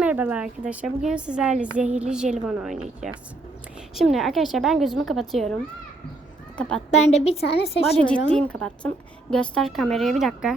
Merhabalar arkadaşlar. Bugün sizlerle zehirli jelibon oynayacağız. Şimdi arkadaşlar ben gözümü kapatıyorum. Kapattım. Ben de bir tane Bu arada seçiyorum. ciddiyim kapattım. Göster kameraya bir dakika.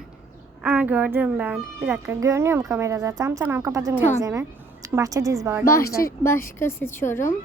Aa gördüm ben. Bir dakika. Görünüyor mu kamerada? Tamam tamam kapattım Tamam. gözlerimi. Bahçedeyiz bu arada. Başka, başka seçiyorum.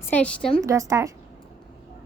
Seçtim. Göster.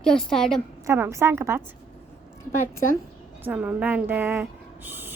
Gösterdim. Tamam sen kapat. Kapattım. Tamam ben de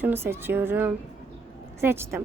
şunu seçiyorum. Seçtim.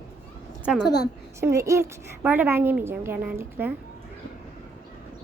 Tamam. Tamam. Şimdi ilk, bu arada ben yemeyeceğim genellikle.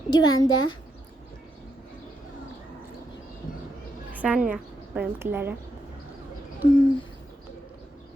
Güvende. Sen ya benimkileri. Hmm,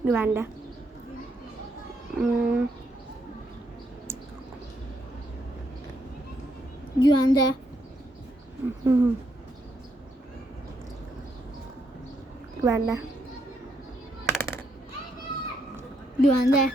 Güvende. Hmm, Güvende. hı. Güvende. Güvende.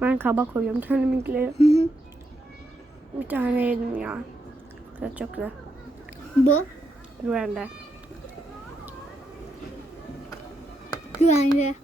Ben kaba koyuyorum kendiminkileri. Bir tane yedim ya. Güzel, çok güzel. Bu. Güvende. Güvende.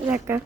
Bir dakika.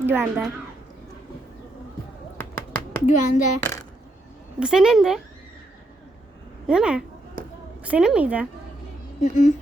Güvende. Güvende. Bu senindi. Değil mi? Bu senin miydi? Hı hı.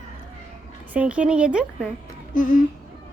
Seninkini yedik mi? Hı hı.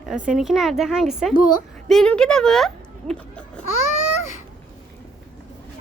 Ee, Seninki nerede? Hangisi? Bu. Benimki de bu. Aa!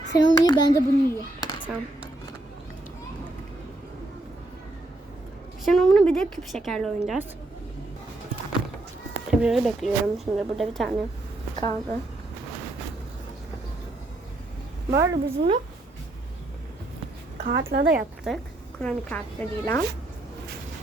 Sen onu ye ben de bunu ye. Tamam. Şimdi bunu bir de küp şekerle oynayacağız. Öbürünü bekliyorum. Şimdi burada bir tane kaldı. Bu arada biz bunu kartla da yaptık. Kurami kartlarıyla.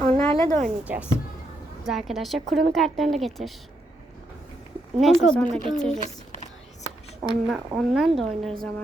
Onlarla da oynayacağız. Arkadaşlar kurami kartlarını da getir. Neyse Kanka, sonra getiririz. Onla, ondan da oynarız ama.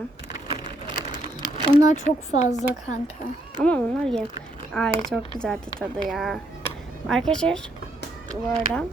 Onlar çok fazla kanka. Ama onlar ye. Ay çok güzeldi tadı ya. Arkadaşlar bu arada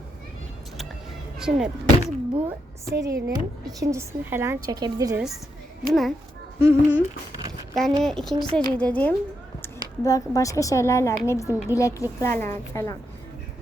şimdi biz bu serinin ikincisini falan çekebiliriz. Değil mi? Hı hı. Yani ikinci seri dediğim başka şeylerle ne bizim bilekliklerle falan.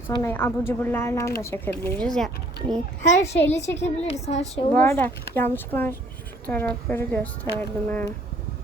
Sonra abur cuburlarla da çekebiliriz. Yani Her şeyle çekebiliriz her şey olur. bu arada yanlışlıkla şu tarafları gösterdim ha.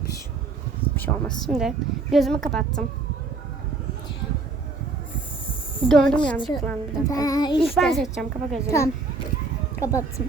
Bir şey, bir şey olmaz. Şimdi gözümü kapattım. Gördüm yanlışlıkla bir dakika. İlk işte. ben seçeceğim. Kapa gözünü. Tamam. Kapattım.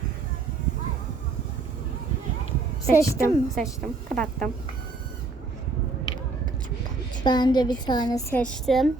Seçtim. Seçtim. Kapattım. Ben de bir tane seçtim.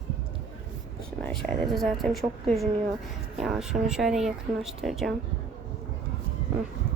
Şunu şöyle düzelteyim. Çok görünüyor. Ya şunu şöyle yakınlaştıracağım.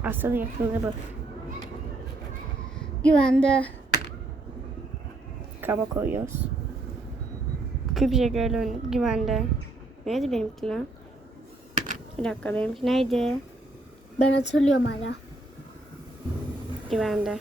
Asıl yakınlığı bu. Güvende. Kaba koyuyoruz. Küp şekerle oynayıp güvende. Neydi benimki lan? Bir dakika benimki neydi? Ben hatırlıyorum hala. Güvende.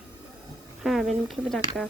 Ha benimki bir dakika.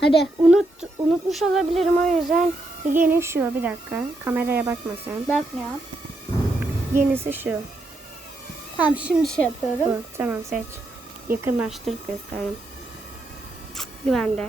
Hadi. Unut, unutmuş olabilirim o yüzden yeni şu bir dakika. Kameraya bakma sen. Bakmıyorum. Yenisi şu. Tamam şimdi şey yapıyorum. Bu. Tamam seç. Yakınlaştırıp göstereyim. Güvende.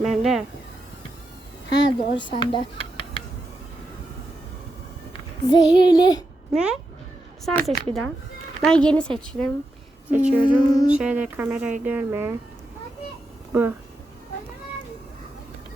Bende. Ha doğru sende. Zehirli. Ne? Sen seç bir daha. Ben yeni seçtim. Seçiyorum. Şöyle kamerayı görme. Bu.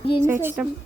Yeni Seçtim. seçtim.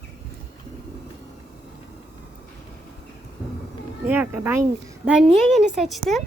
Bir dakika ben ben niye yeni seçtim?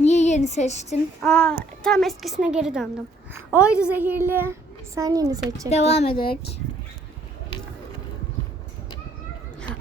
Niye yeni seçtin? Aa tam eskisine geri döndüm. Oydu zehirli. Sen yeni seçecektin. Devam edelim.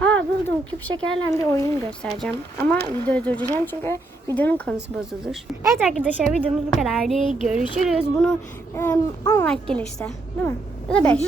Aa buldum. Küp şekerle bir oyun göstereceğim. Ama videoyu durduracağım çünkü videonun konusu bozulur. Evet arkadaşlar videomuz bu kadardı. Görüşürüz. Bunu um, 10 like gelirse değil mi? Ya da 5.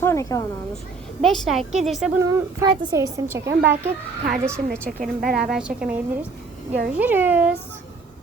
Sonraki 10 olur. 5 like gelirse bunun farklı serisini çekerim. Belki kardeşimle çekerim. Beraber çekemeyebiliriz. Görüşürüz.